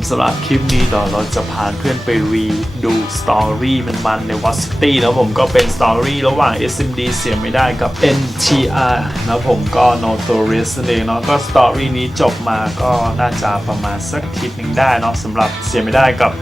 ผมสำหรับคลิปนี้เดี๋ยวเราจะพาเพื่อนไปรีดูสตอรี่มันๆในวั t ซิตี้แล้วผมก็เป็นสตอรี่ระหว่าง SMD เสียไม่ได้กับ NTR นะผมก็ Notorious นั่นเองเนาะก็สตอรี่นี้จบมาก็น่าจะประมาณสักทิตย์หนึ่งได้เนาะสำหรับเสียไม่ได้กับ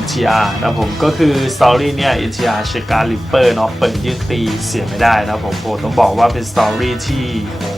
NTR นะผมก็คือสตอรี่เนี่ย NTR เชการลิปเปอร์เนาะเปิดยืดตีเสียไม่ได้นะผมโอ้ต้องบอกว่าเป็นสตอรี่ที่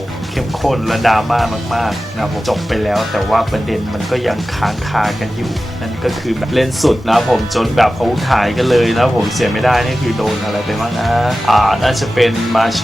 โเข้มข้นและดราม่ามากๆนะครับผมจบไปแล้ว แต่ว่าประเด็นมันก็ยังค้างคากันอยู่ นั่นก็คือแบบเล่นสุดนะผมจนแบบเขาถ่ายกันเลยนะผมเสียไม่ได้นี่คือโดนอะไรไปบ้างนะอ่าน่าจะเป็นมาเช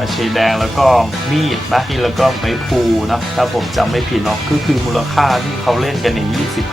มาเชแดงแล้วก็มีดนะนี่แล้วก็ไม้พูนะถ้าผมจำไม่ผิดเนาะก็คือมูลค่าที่เขาเล่นกันเนี่ย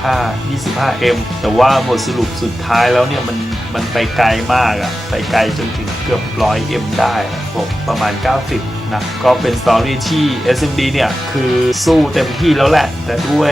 25 25M แต่ว่าบทสรุปสุดท้ายแล้วเนี่ยมันมันไปไกลมากอะไปไกลจนถึงเกือบ 100M ได้ผมประมาณ 90 นะก็เป็นสตอรี่ที่ SMD เนี่ยคือสู้เต็มที่แล้วแหละ แต่ด้วย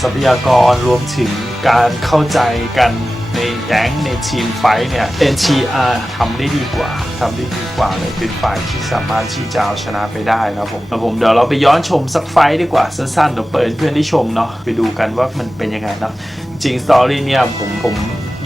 ทรัพยากรรวมถึงการเข้าใจกันในแก๊งในทีมไฟท์เนี่ย NTR ทำได้ดีกว่าทำได้ดีกว่าเลยเป็นฝ่ายที่สามารถที่จะเอาชนะไปได้นะผมแล้วผมเดี๋ยวเราไปย้อนชมสักไฟท์ดีกว่าสั้นๆเดี๋ยวเปิดเพื่อนได้ชมเนาะไปดูกันว่ามันเป็นยังไงเนาะจริงสตอรี่เนี่ยผมผม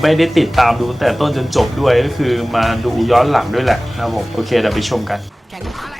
ไม่ได้ติดตามดูแต่ต้นจนจบด้วยก็คือมาดูย้อนหลังด้วยแหละนะผมโอเคเดี๋ยวไปชมกัน แข็งอะไร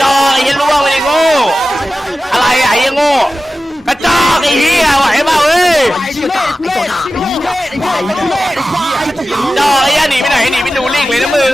จอกไอ้เหี้ยล่วงเลยไอ้โง่อะไรไอ้เหี้ยโง่กระจอกไอ้เหี้ยไหวเปล่าเอ้ยจอไอ้เหี้ยหนีไปไหนหนีไปดูลิงเลยนะมึง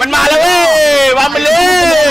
มันมาแล้วเว้ยวางไปเลย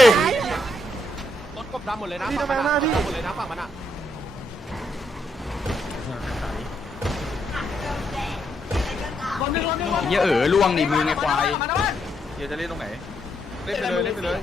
รถกบดำหมดเลยนะฝั่งมันอะดำหมดเลยนะฝั่งมันอะ เหี้ยเออล่วงดิมือไงควายเดี๋ยวจะเล่นตรงไหน เล่นไปเลยเล่นไปเลย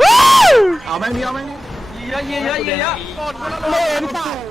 วู้เอาแม่งนี้เอาแม่งนี้เยอะเยอะเยอะเยอะเยอะกดคนละโลน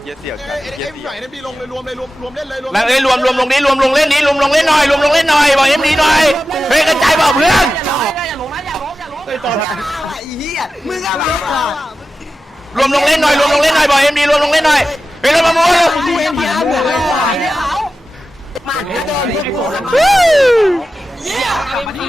เหี้ยเสี่ยวเอ้ยเอ้ยไหนเนี่ยพี่ลงเลยรวมเลยรวมรวมเล่นเลยรวมแล้วเอ้ยรวมรวมลงนี้รวมลงเล่นนี้รวมลงเล่นหน่อยรวมลงเล่นหน่อยบอกเอ็มดีหน่อยเฮ้ยกระจายบอกเพื่อนอย่าลงนะอย่าลงอย่าลงไอ้ตอนนั้นรวมลงเล่นหน่อยรวมลงเล่นหน่อยบอกเอ็มดีรวมลงเล่นหน่อย เฮ้ยเรามาโม้ดูเอ็มพีอาร์หมดเลยเนี่ยเขา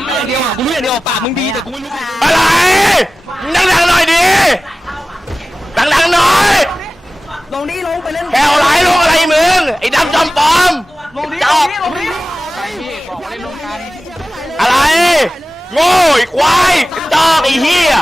วู้เดียวกูรู้อย่างเดียวปากมึงดีแต่กูไม่รู้อะไรดังๆหน่อยดิดังๆหน่อยลงนี่ลงไปเล่นแกวไหลลงอะไรมึงไอ้ดำจอมปลอมลงนี้จลองกนี้ลงนี้อะไรโง่ไอ้ควายกระจอกไอ้เหี้ย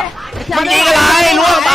มึงยิงอะไรล่วงไป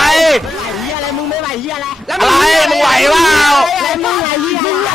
อะไรมึงไหวเปล่าแล้วมึงไหวเฮียมึงไหว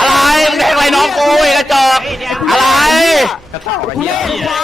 อะไรมึงแทงอะไรน้องกูไอ้กระจอกอะไร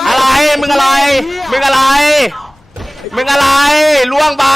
อะไรมึงอะไร มึงอะไร มึงอะไรล่วงไป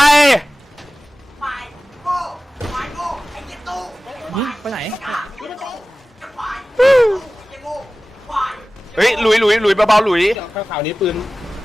ไปไหนเฮ้ยหลุยหลุยหลุยเบาๆหลุยข่าวนี้ปืน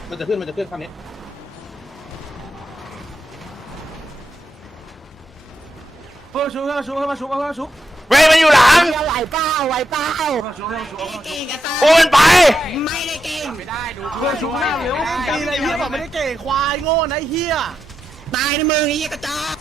มันจะขึ้นมันจะขึ้นคำนี้ เพิ่มชุบเพิ่มชุบเพิ่มชุบเพิ่มชุบเว้ยมันอยู่หลังไหวเปล่าไหวเปล่าโอนไปไม่ได้เก่งเพิ่มชุบหน้าเร็วตีเลยเฮียบอกไม่ได้เก่งควายโง่นะเฮียตายในมือไอ้เฮียกระจอก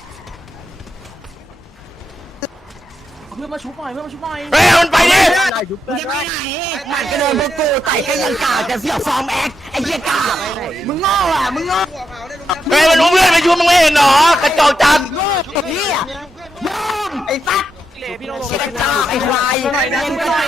เพื่อนมาชุบหน่อยเพื่อนมาชุบหน่อยเฮ้ยเอามันไปดิมึงจะไปไหนมันก็โดนพวกกูไต่แค่ยังกาจะเสียฟอร์มแอคไอ้เฮียกามึงโง่อะมึงโง่เฮ้ยมันรู้เพื่อนไปช่วยมึงไม่เห็นหรอกระจอกจัดโง่ไอ้เฮียมึงไอ้ สัตว์กระจอกไอ้ควายเล่นก็ได้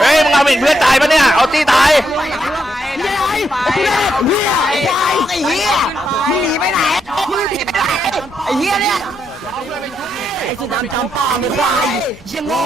เฮ้ยมึงเอาเห็นเพื่อนตายปะเนี่ย เอาตีตายเฮียไอ้เฮียไอ้ควายไอ้เฮียมึงหนีไปไหนมึงหนีไปไหนไอ้เฮียเนี่ยไอ้สุดดำจำปองไอ้ควายเฮียโง่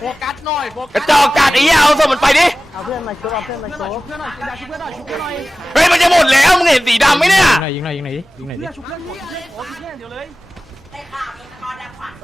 โฟกัสหน่อยโฟกกัระสจอกจัดไอ้เหี้ยเอาศพมันไปดิเพื่อนหน่อยชุบเพื่อนหน่อยชุบเพื่อนหน่อยชุบเพื่อนหน่อยชุบเพื่อนหน่อยเฮ้ยมันจะหมดแล้วมึงเห็นสีดำไหมเนี่ย ยิงหน่อยยิงหน่อยยิงหน่อยยิงหน่อยดิเพื่อนชุบเพื่อนชุบโอ้ยเนี่ยเดี๋ยวเลย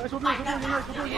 เออชุบหน่อยชุบหน่อยชุบหน่อย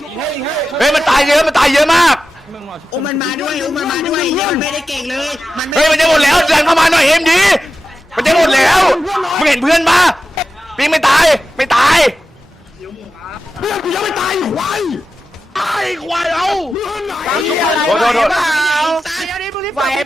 ชุบหน่อยเฮ้ยมันตายเยอะมันตายเยอะมากโอ้มันมาด้วยโอ้มันมาด้วยเฮียมันไม่ได้เก่งเลย มันไม่เฮ้ยมันจะหมดแล้วเดินเข้ามาหน่อยเอ็มดีมันจะหมดแล้วมึงเห็นเพื่อนปะปิงไม่ตายไม่ตายเพื่อนกูยังไม่ตายควายไอ้ควายเอาเฮียอะไรโทษโทษโทษตาย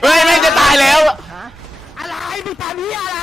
เฮ้ยแม่งจะตายแล้วอะไรมึงทำเฮียอะไร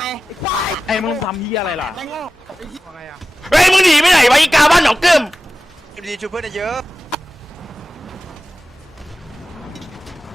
ไอ้ควายไอ้มึงทำเหี้ยอะไรล่ะเฮ้ย มึงหนีไปไหนวะอีกาบ้านหนองเกิ้มดีชูเพื่อนเยอะ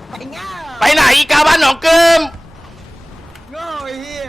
ไอ้เงี้ยไปไหนอีกาบ้านหนองเกิมโง่ไอ้เหี้ย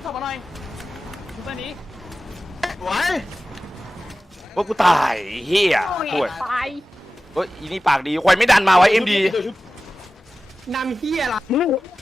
เข้ามาหน่อยดูไปนี้ไหวว่ากูตายเฮียป่วยเฮ้ยอีนี่ปากดีควายไม่ดันมาไว้เอ็มดีนำเหี้ยอะไรมึงนำเหี้ยเพื่อนเหี้ยอะไรนำเหี้ยอะไรมึงดูว่าไอ้เหี้ยอะไรโอ้ไอ้เชี่ยโง่ไอ้ชื่อดำจอมปลอมเทพเฮ้ยชุบเพื่อนด้วยตายซะลูกพ่อลูกพ่อ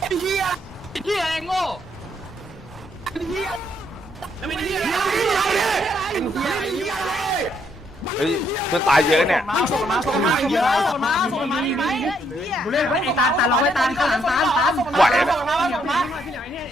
ไอ้เหี้ย เฮ้ยเพื่อนตายเยอะเนี่ยมาส่งมาส่งมาเยอะส่งมาส่งมาดีไหมกูเล่นไว้ไอ้ตาตาเราไว้ตาข้างหลังตาตาไหวนะส่งมาส่งมา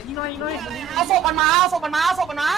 ยิงหน่อยยิงหน่อยเอาศพมันมาเอาศพมันมาเอาศพมันมา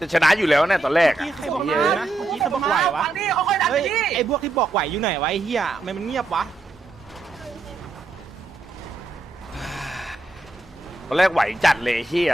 จะชนะอยู่แล้วเนี่ยตอนแรกอะใครบอกไหวนะเมื่อกี้ใครบอกไหววะฟังดิค่อยๆดันเฮ้ยดิไอพวกที่บอกไหวอยู่ไหนวะไอ้เหี้ยทำไมมันเงียบวะตอนแรกไหวจัดเลยเฮีย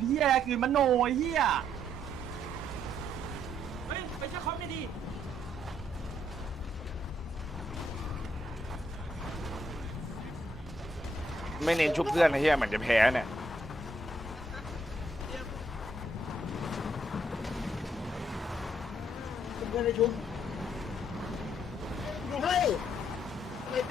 นเฮียคืนมโนเฮียเฮ้ยไปเช็คคอมไม่ดีไม่เน้นชุบเพื่อนนะเฮียเหมือนจะแพ้เนี่ย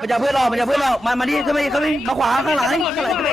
มันจะเพื่อนเรามันจะเพื่อนเรามามาดิขึ้นไปขึ้นไปมาขวาข้างหลังข้างหลังขึ้นไป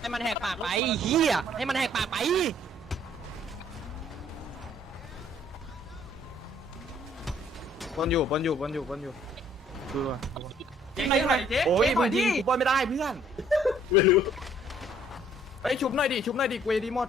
ให้มันแหกปากไปไอ้เหี้ยให้มันแหกปากไปบนอยู่บนอยู่บนอยู่บนอยู่ดูว่ะเจ๊งหน่อยเจ๊โอ้ยเจ๊หมึน่องยยิดิงกูบอลไม่ได้เพื่อนไม่รู้ไอ้ชุบหน่อยดิชุบหน่อยดิเกวดีหมด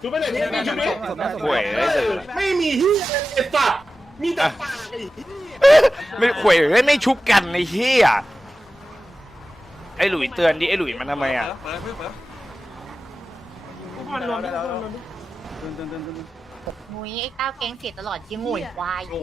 ชุบไปไหนชุบไปชุบไปป่วยเลยเจอไม่มีที่เอ็ดสัตว์มีแต่ปากไอ้ ไม่ป่วยเลยไม่ชุบกันในเฮียไอ้หลุยเตือนดิไอ้หลุยมันทำไมอะมุ้ยไอ้ก้าวแก๊งเสียตลอดจิ้งโง่ควายเจ๊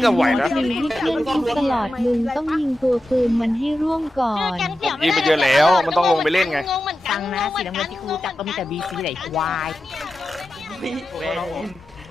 เกือบไหวนะมึงให้เพื่อนทุบตลอดมึงต้องยิงตัวปืนมันให้ร่วงก่อนยิงไปเยอะแล้วมันต้องลงไปเล่นไงฟังนะสีน้ำเงินที่กูจับก็มีแต่บีซีไหนควาย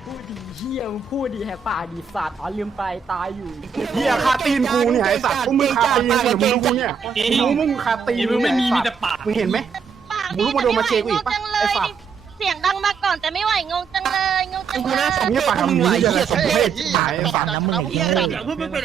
พูดดีเฮียมึงพูดดีแหกปากดีสัตว์อ๋อลืมไปตายอยู่เฮียคาตีนกูเนี่ยไอ้สัตว์พวกมึงคาตีนกูมึงกูเนี่ยมึงมึงคาตีนมึงไม่มีมีแต่ปากมึงเห็นไหมมึงรู้มาโดนมาเชกูอีกปะไอ้สัตว์ เสียงดังมาก่อนแต่ไม่ไหวงงจังเลยงงจังเลย เนี่ยปากมึงไหวเฮียสมเพศหายสัตว์น้ำมึงไอ้เหี้ย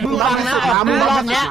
มึงฟังนะมึงรอบเนี้ย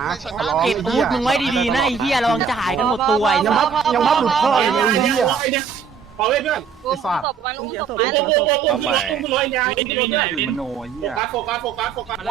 เก็บพูดมึงไว้ดีๆนะไอ้เหี้ยระวังจะหายกันหมดตัวไอ้ยังน้พับยังพับหลุดพ่อเลยไอ้เฮีย อุ้มศพมันอุ้มศพมันทำไม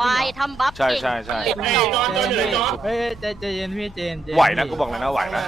วายทำบัฟใช่ใช่ใช่เฮ้ยใจใจเย็นพี่เจนไหวนะกูบอกเลยนะไหวนะ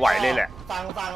ไหวเลยแหละ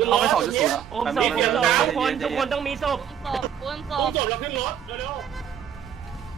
เขาไปสองจุดศูนย์แบบนี้ทุกคนทุกคนต้องมีศพศพอุ้มศพ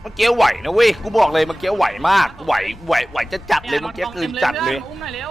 เมื่อกี้ไหวนะเว้ยกูบอกเลยเมื่อกี้ไหวมากไหวไหวไหวจะจัดเลยเมื่อกี้คือจัดเลยอุ้มหน่อยเร็ว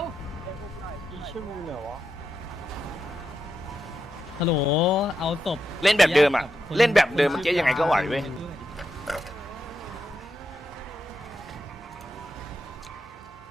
ฮัลโหล เอาศพเล่นแบบเดิมอะเล่นแบบเดิมเมื่อกี้ยังไงก็ไหวเว้ย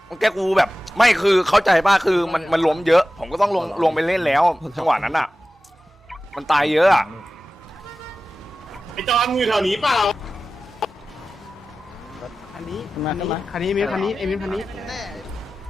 เมื่อกี้กูแบบ ไม่คือเข้าใจป่ะคือมันมันล้มเยอะ ผมก็ต้องลงลงไปเล่นแล้วจังหวะนั้นอะ มันตายเยอะอะไอ้จอนอยู่แถวนี้เปล่า คันนี้มาคันนี้มีคันนี้ไอ้มีคันนี้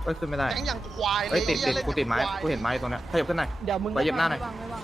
เอ้ยขึ้นไม่ได้แก๊งอย่างควายเอ้ยติดติดกูติดไม้กูเห็นไม้ตรงเนี้ยขยับขึ้นหน่อย เดี๋ยวมึงไปเหยียบหน้าหน่อยอะอย่าอย่าไม่มา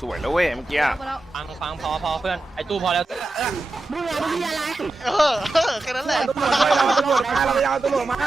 สวยแล้วเว้ยเมื่อกี้อะฟังฟังพอพอเพื่อนไอตู้พอแล้วมึงเอามึงมีอะไรเออเออแค่นั้นแหละตำรวจมาตำรวจมาเราเอาตำรวจมา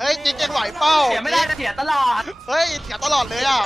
เฮ้ยจิ๊กแกงไหวเป้าเสียไม่ได้แต่เสียตลอดเฮ้ยเสียตลอดเลยอะ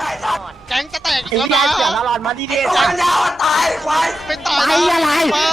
แก๊งจะแตกอีกไอ้แล้วเหี้ยนะเสียละลอนมาดีดีแก๊งจะตายควายไม่ตายตายอะไร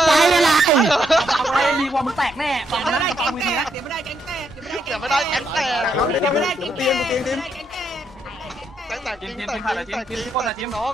ตายอะไรไอ้รีวอร์มมึงแตกแน่ฟังไม่ได้ฟังมือทีนะเสียไม่ได้แก๊งแตกแก๊งแตกแก๊งแตกจริงเตรียมเตรียมแก๊งแตก จริงทีมแตทีกมจผ่านริแล้วงทีแตมกจทีริมงทุกคนนะทีมน้อง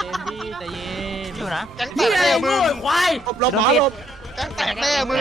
เจนพี่ใจเย็นอยู่นะแก๊งแตกแน่มึงควายหลบหมอหลบแก๊งแตกแน่มึง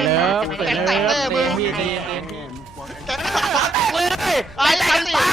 แก๊งแตกแน่มึงพี่ใจเย็นใจเย็นแก๊งแตกเลยไอ้แก๊งแตก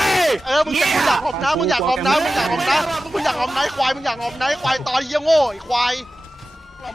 เออมึงอยากมึงอยากหอมนะมึงอยากหอมนะมึงอยากหอมนะมึงอยากหอมนะควายมึงอยากหอมนะควายตอนเยี่ยโง่ไอ้ควาย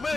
มึ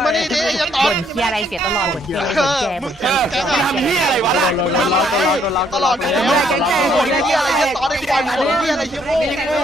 งมานี่ดิไอ้ยันตอนเฮียอะไรเสียตลอดเหมือนเฮียเออมึงเออแกมึงทำเหี้ยอะไรวะล่ะมึงทำอะไรตลอดเลยแกงแกงคนเหี้ยอะไรยันตอนไอ้ควายคนเหี้ยอะไรเหี้ยโง่โง่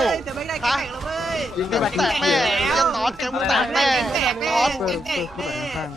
ฮะแกมึงแตกแม่ยันตอนแกมึงแตกแม่ตอน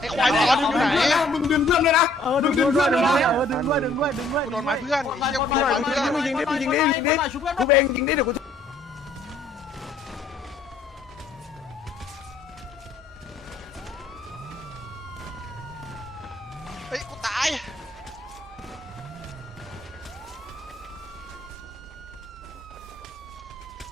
ไอ้ควายตอนอยู่ไหนมึงดึงเพื่อนด้วยนะเออดึงเพื่อนดึงด้วยเออดึงด้วยดึงด้วยดึงด้วยโดนไม้เพื่อนเหี้ยกูโดนไม้เพื่อนยิงดิยิงดิยิงดิกูเองยิงดิเดี๋ยวกู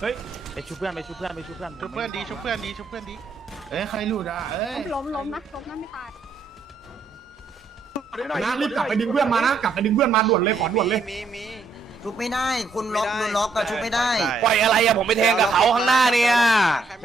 ไปชุบเพื่อนไปชุบเพื่อนไปชุบเพื่อนชุบเพื่อนดีชุบเพื่อนดีชุบเพื่อนดีเอ้ยใครหลุดอะเอ้ยล้มล้มนะล้มนะไม่ตายนะรีบกลับไปดึงเพื่อนมานะกลับไปดึงเพื่อนมาด่วนเลยขอด่วนเลยชุบไม่ได้คุณล็อกโดนล็อกก็ชุบไม่ได้ปล่อยอะไรอะผมไปแทงกับเขาข้างหน้าเนี่ย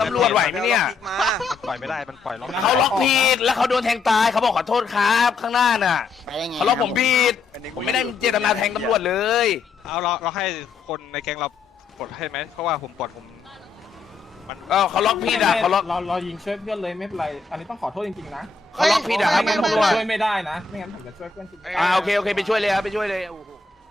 ตำรวจไหวไหมเนี่ยปล่อยไม่ได้มันปล่อยล็อกเขาล็อกผิดแล้วเขาโดนแทงตายเขาบอกขอโทษครับข้างหน้าน่ะไปได้ไงเขาล็อกผมผิดผมไม่ได้เจตนาแทงตำรวจเลยเอาเราเราให้คนในแก๊งเรา ปลดให้ไหมเพราะว่าผมปลดผมเออเขาล็อกผิดอะเขาล็อกเราเรายิงช่วยเพื่อนเลยไม่เป็นไร อันนี้ต้องขอโทษจริงๆนะเขาล็อกผิดอะครับไม่คุณไม่ตำรวจช่วยไม่ได้นะ ไม่งั้นผมจะช่วยเพื่อนจริงอ่าโอเคโอเคไปช่วยเลยครับไปช่วยเลยโอ้โห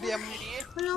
เบียม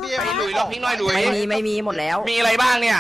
เบียมไปหลุยล็อกทิ้งหน่อยหลุยไม่มีไม่มีหมดแล้ว มีอะไรบ้างเนี่ย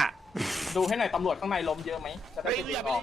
ดูให้หน่อยตำรวจข้างในล้มเยอะไหมจะได้ยิงออก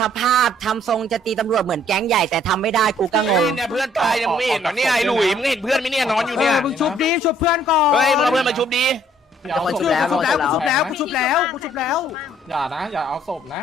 สภาพทำทรงจะตีตำรวจเหมือนแก๊งใหญ่แต่ทำไม่ได้กูก็งง เนี่ยเพื่อนตายยังไม่เห็นเหรอเนี่ยไอ้หลุยมึงเห็นเพื่อนไหมเนี่ยนอนอยู่เนี่ยมึงชุบดิชุบเพื่อนก่อนเฮ้ยมึงเอาเพื่อนมาชุบดีจะมาชุบแล้วชุบแล้วชุชุบบแล้แล้ววชุบแล้วชุบแล้ว อย่านะ อย่าเอาศพนะ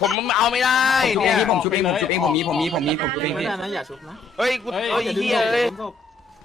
ผมเอาไม่ได้เนี่ยผมชุบเองผมชุบเองผมมีผมมีผมมีผมชุบเองไม่ได้นะอย่าชุบนะเฮ้ยกูเฮ้ยเฮียเฮ้ย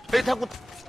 เฮ้ยถ้ากู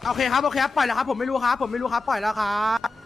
โอเคครับโอเคครับปล่อยแล้วครับผมไม่รู้ครับผมไม่รู้ครับปล่อยแล้วครับ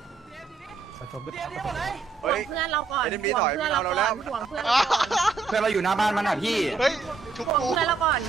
เฮ้ยเพื่อนเราก่อนไอ้ดิมดีถอยไม่เอาเราแล้วห่วงเพื่อนเพื่อนเราอยู่หน้าบ้านมันอะพี่เฮ้ยชุบกูเพื่อนเราก่อน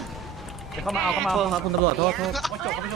เข้ามาเอาเข้ามาโทษครับคุณตำรวจโทษโทษ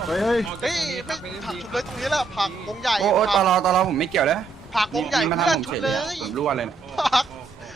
เฮ้ยเฮ้ยไม่ผักชุบเลยตรงนี้แหละผักวงใหญ่โอ้โอ้ตอนรอตอนรอผมไม่เกี่ยวเลยผักวงใหญ่มาเพื่อนทำผมเฉยเลยผมรั่วเลยผัก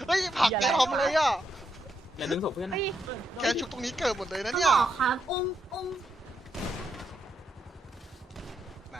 เฮ้ยผักแกทำเลยอะอย่าดึงศพเพื่อนนะแกชุบตรงนี้เกิดหมดเลยนะเนี่ยครับอุ้มอุ้มไหน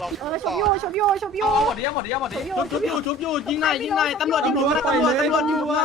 ลองเออชมยูชมยูชมยูหมดดิหมดดิหมดดิชุบยูชุบยูยิงหน่อยยิงหน่อยตำรวจตำรวจตำรวจตำรวจอยู่ไว้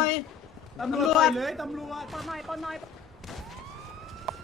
ตำรวจเลยตำรวจปนหน่อยปนหน่อย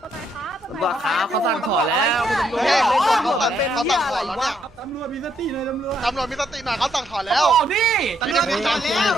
ปนหน่อยครับปนหตำรน่วอจยขาเขาสั่งถอนแล้วคุณตำรวจเฮ้ยเขาสั่งเขาสั่งเขาสั่งถอนแล้วเนี่ยตำรวจมีสติหน่อยตำรวจตำรวจมีสติหน่อยเขาสั่งถอนแล้วดิตำรวจมีสติแล้ว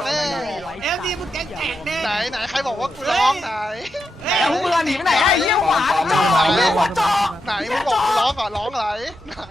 เอฟดีมึงแก๊งแตกแน่ไหนไหนใครบอกว่ากูร้องไหนแล้วมึงหนีไปไหนไอ้เหี้ยหวานไหนไหนมึงบอกกูร้องก่อนร้องอะไรไหน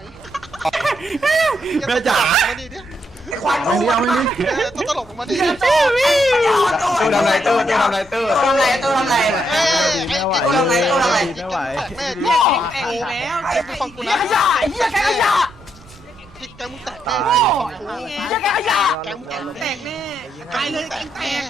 แม่จ๋า มาดิดิขวัญไม่ดีเอาไม่ดีต้องตลกมาดิตู้ทำไรตู้ตู้ทำไรตู้ตู้ทำไรตู้ทำไรเอ้ยไอ้ตู้ทำไรตู้ทำไรไม่ไหว แม่ดิแตกแล้วไอ้กูฟังกูนะขยะเหี้ยแกขยะที่แกมึงแตกแน่เหี้ยแกขยะแกมึงแตกแน่ตายเลยแกงแตก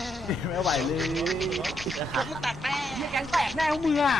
ไม่ไหวเลยแกมึงแตกแน่แกงแตกแน่มึงอะ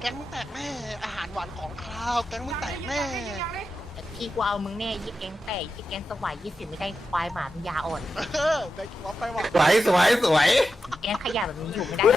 แกมึงแตกแน่อาหารหวานของคาวแกมึงแตกแน่ พี่กูเอามึงแน่ยี่แก๊งแตกยี่แก๊งสวายยี่สิบไม่ได้ควายหมาเป็นยาอ่อน เออได้กินว่าไปว่ะสวยสวยสวยแก๊งขยะแบบนี้อยู่ไม่ได้แก๊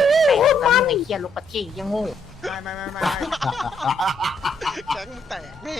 งแตกแล้วมึงไอ้เคียลูกปะทียังงูไม่ไม่ไม่ไม่แกมึงแตกแน่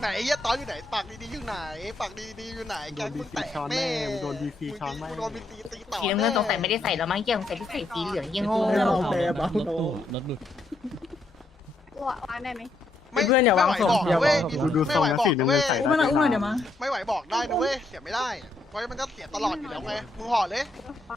ไหนไอ้ยตอนอยู่ไหนปากดีๆอยู่ไหนปากดีๆอยู่ไหนแกมึงแตกแน่โดนบีซีช้อนแม่โดนบีซีตีต่อสีน้ำเงินสงสัยไม่ได้ใส่แล้วมั้งเกี่ยวสงสัยที่ใส่สีเหลืองยังงูตัววางได้ไหม เพื่อนอย่าวางศพอย่าวางศพ ดูทรงนะสีน้ำเงินใส่ได้อุ้มหน่อยอุ้มหน่อยเดี๋ยวมาไม่ไหวบอกได้นะเว้ยเสียไม่ได้เพราะมันก็เสียตลอดอยู่แล้วไงมึงห่อเลย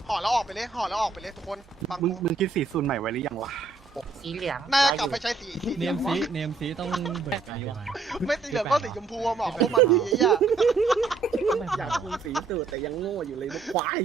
ห่อแล้วออกไปเลยห่อแล้วออกไปเลยทุกคนฟังมึงมึงคิดสีซูนใหม่ไว้หรือยังวะ สีเหลืองน่าจะกลับไปใช้สีสีเนมซีเนมซีต้องเบิกกันอยู่ไม่สีเหลืองก็สีชมพูอะเหมาะพวกมันดีอะอยากมึงสีตูแต่ยังโง่อยู่เลยลูกควาย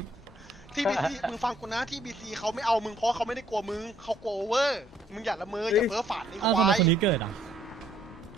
ที่บีซีมึงฟังกูนะที่บีซีเขาไม่เอามึงเพราะเขาไม่ได้กลัวมึงเขากลัวโอเวอร์มึงอย่าละเมออย่าเพ้อฝันไอ้ควายคนนี้เกิดอะ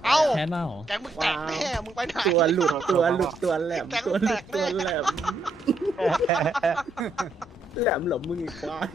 เอ้าแค้นมาหรอแก๊งมึงแตกแน่มึงไปไหนตัวหลุดตัวหลุดตัวแหลมแก๊งตัวมึงหแตลุดกตัวแน่แหลมแหลมเหลอมึงอีกควาย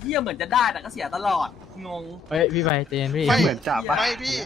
เฮียเหมือนจะได้แต่ก็เสียตลอดงงเฮ้ยพี่ไปเจนพี่ไม่เหมือนจับปะไม่พี่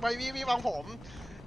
ไม่พี่พี่ฟังผม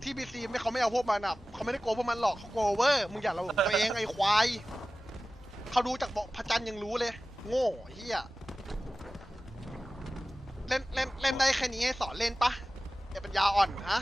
ที่บีซีไม่เขาไม่เอาพวกมันอะเขาไม่ได้โกลัวพวกมันหรอกเขาโกลัวโอเวอร์มึงอย่าระเบิดตัวเองไอ้ควายเขาดูจากบอกพระจันทร์ยังรู้เลย โง่เฮียเล่นเล่นเล่นได้แค่นี้ให้สอนเล่นปะ อย่าเป็นยาอ่อนฮะ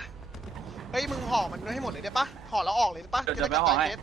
เฮ้ยมึงห่อมันให้หมดเลยได้ปะห่อแล้วออกเลยได้ปะเดี๋ยวจะได้กระจายเคส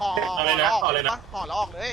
ห่อห่ออะไรนะแล้วออกห่อเลเลยยนะปะห่อแล้วออกเลย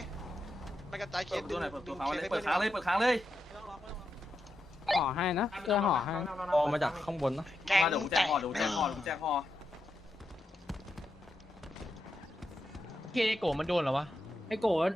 ไม่กระจายเคเปิดสตัวไหนอยเปิดตัวค้างเคเลยสเปิดค้างเลยเปิดค้างเลย ห่อให้นะเจอห่อให้ออกมาจากข้างบนนะแกงมาเดี๋ยวกูแจ้งห่อเดี๋ยวกูแจ้งห่อเดี๋ยวกูแจ้งห่อเคโกมันโดนเหรอวะไอ้โกรธ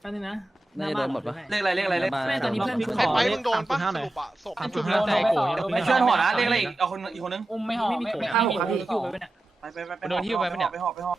แป๊บนึงนะ น่าจะโดนหมดปะเลขอะไรเลขอะไรเลขแม่ตอนนี้เพื่อนพี่ขไอ้อไปมึงโดนปะสรุปอะศพสามจุดห้าแต่โกรธนี่ไม่ช่วยห่อนะเลขอะไรอีกเอาคนอีกคนนึงอุ้มไม่ห่อไม่ไม่ไม่ห่อพี่คิวไปเนี่ยไปไปไปไปโดนที่ไปไปเนี่ยไปห่อไปห่อ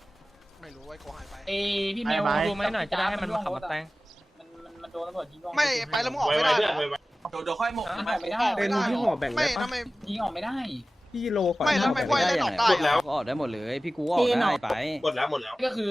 ไม่รู้ไอ้โกหายไปเอ้พี่เมลดูไหมหน่อยจะได้ให้มันมาขับมาแตงมันมันมันโดนตำรวจยิงไม่ไปแล้วมึงออกไม่ได้เหรอเดี๋ยวเดี๋ยวค่อยหมกอใช่ไหมอกไม่ได้ออกไม่ได้ไม่ทำไมยิงออกไม่ได้พี่โลก่อนไม่แล้วทำไมพวกไอ้เล่นออกได้อะก็ออกได้หมดเลยพี่กูออกได้ไปหมดแล้วหมดแล้วก็คือ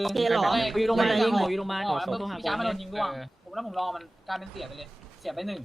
วิโรมายิงวิโรมาขอโทษหาพี่ช้ามันโดนยิงด้วย ผมแล้วผมรอมันกลายเป็นเสียไปเลย เสียไปหนึ่ง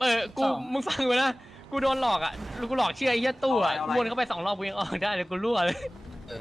เออ กูมึงฟังกูนะ กูโดนหลอกอะ กูหลอกเชื่อไอ้เหี้ยตู้อะกูวนเข้าไปสองรอบกูยังออกได้เลยกูรั่วเลย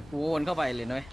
กูวนเข้าไปเลยน้อย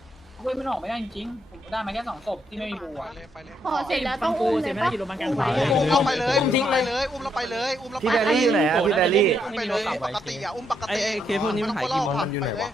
เฮ้ยมันออกไม่ได้จริงๆผมได้มาแค่สองศพที่ไม่มีบูไปอะเลยไปเลยพอเสร็จแล้วต้องอุ้มเลยปะอุ้มเราไปเลยอุ้มเราไปเลย อุ้มเราไปเลยอุ้มเราไปพี่แดรี่อยู่ไหนอะพี่แดรี่ อุ้มไปเลยปกติอะอุ้มปกติไอ้เคสพวกนี้มันหายกี่โมงมันอยู่ไหนวะ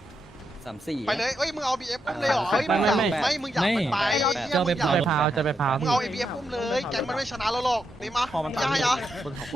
สามสี่ ไปเลยเอ้ย มึงเอา BF อุ้มเลยเหรอเฮ้ยมึงอยากไม่มึงอยากมันไปจะไปพาวจะไปพาวมึงเอา BF อุ้มเลย แกงมันไม่ชนะเราหรอกนี่มามึงจะให้อะ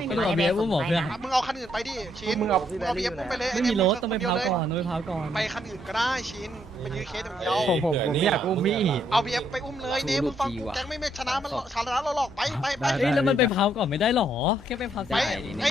ไม่โดนเบียร์อุ้มหมอเพื่อนมึงเอาคันอื่นไปดิ ชินมึงเอาพี่แดเอารี่ BF อุ้มไปเลยไม่มีรถต้องไปพาวก่อนต้องไปพาวก่อน ไปคันอื่นก็ได้ ชินไปยื้อเคสอย่างเดียว ผมผมผมอยากอุ้มพี่เอา BF ไปอุ้มเลยเนี่ยมึงฟังกูแกงไม่ไม่ชนะมันชนะเราหรอก ไปไปไปเอ้ยแล้วมันไปพาวก่อนไม่ได้หรอ แค่ไปพาวไปไอ้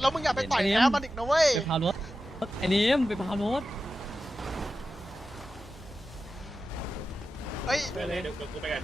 แล้วมึงอย่าไปต่อยแพ้มันอีกนะเว้ยไปพาวรถไอ้นี่ไปพาวรถ เฮ้ย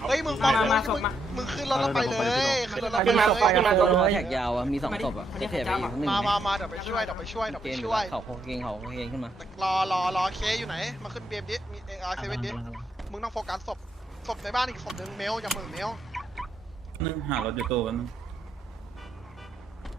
เฮ้ยมึงฟังมึงมึงขึ้นรถเราไปเลยขึ้นรถเราไปเลยตัวแท็กยาวอะมีสองศพอะเทปไปอีกหนึ่งมามามาเดี๋ยวไปช่วยเดี๋ยวไปช่วยเดี๋ยวเกไปมช่วยเขาโคเกงเขาโคเกงขึ้นมารอรอรอเคอยู่ไหน มาขึ้นเบียมดิมีเออาร์เซเว่นดิมึงต้องโฟกัสศพศพในบ้านอีกศพหนึ่งเมลอย่าเหมือเมลนึงหารถอยู่ตัวกัน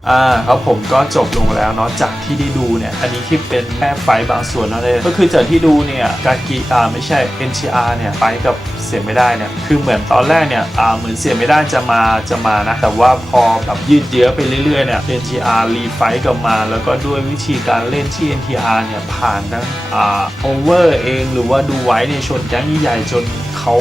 อ่าครับผมก็จบลงแล้วเนาะจากที่ได้ดูเนี่ย อันนี้คลิปเป็นแค่ไฟล์บางส่วนเท่านั้นเองก็คือจากที่ดูเนี่ยกากีอ่าไม่ใช่ NTR เนี่ยไฟล์กับเสียไม่ได้เนี่ยคือเหมือนตอนแรกเนี่ยอ่าเหมือนเสียไม่ได้จะมาจะมานะแต่ว่าพอแบบยืดเยื้อไปเรื่อยๆเนี่ย NTR รีไฟล์กลับมา แล้วก็ด้วยวิธีการเล่นที่ NTR เนี่ยผ่านทั้งอ่าโอเวอร์เองหรือว่าดูไว้ในชนแก๊งใหญ่จนเขา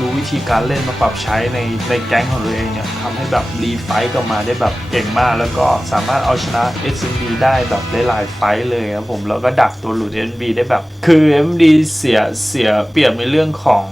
รู้วิธีการเล่นมาปรับใช้ในในแก๊งของตัวเองเนี่ยทำให้แบบรีไฟต์กลับมาได้แบบเก่งมาก แล้วก็สามารถเอาชนะ SMD ได้แบบหลายๆไฟต์เลยครับผมแล้วก็ดักตัวหลุด SMD ได้แบบ คือ SMD เสียเสียเปรียบในเรื่องของ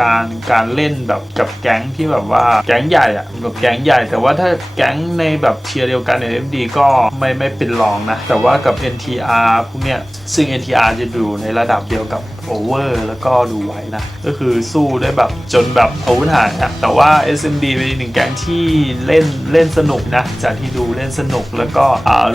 การการเล่นแบบกับแก๊งที่แบบว่าแก๊งใหญ่อะแบบแก๊งใหญ่ แต่ว่าถ้าแก๊งในแบบเทียร์เดียวกันใน SMD ก็ไม่ไม่เป็นรองนะ แต่ว่ากับ NTR พวกเนี้ยซึ่ง NTR จะอยู่ในระดับเดียวกับโอเวอร์แล้วก็ดูไว้นะ ก็คือสู้ได้แบบจนแบบอาวุธหายอะแต่ว่า SMD เป็นหนึ่งแก๊งที่เล่นเล่นสนุกนะ จากที่ดูเล่นสนุกแล้วก็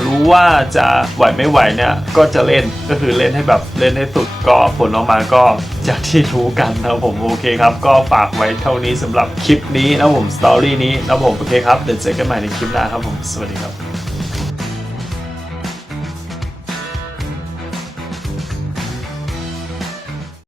รู้ว่าจะไหวไม่ไหวเนี่ยก็จะเล่นก็คือเล่นให้แบบเล่นให้สุดก็ผลออกมาก็จากที่รู้กันนะครับผมโอเคครับ ก็ฝากไว้เท่านี้สำหรับคลิปนี้นะผมสตอรี่นี้นะผมโอเคครับเดี๋ยวเจอกันใหม่ในคลิปหน้าครับผมสวัสดีครับ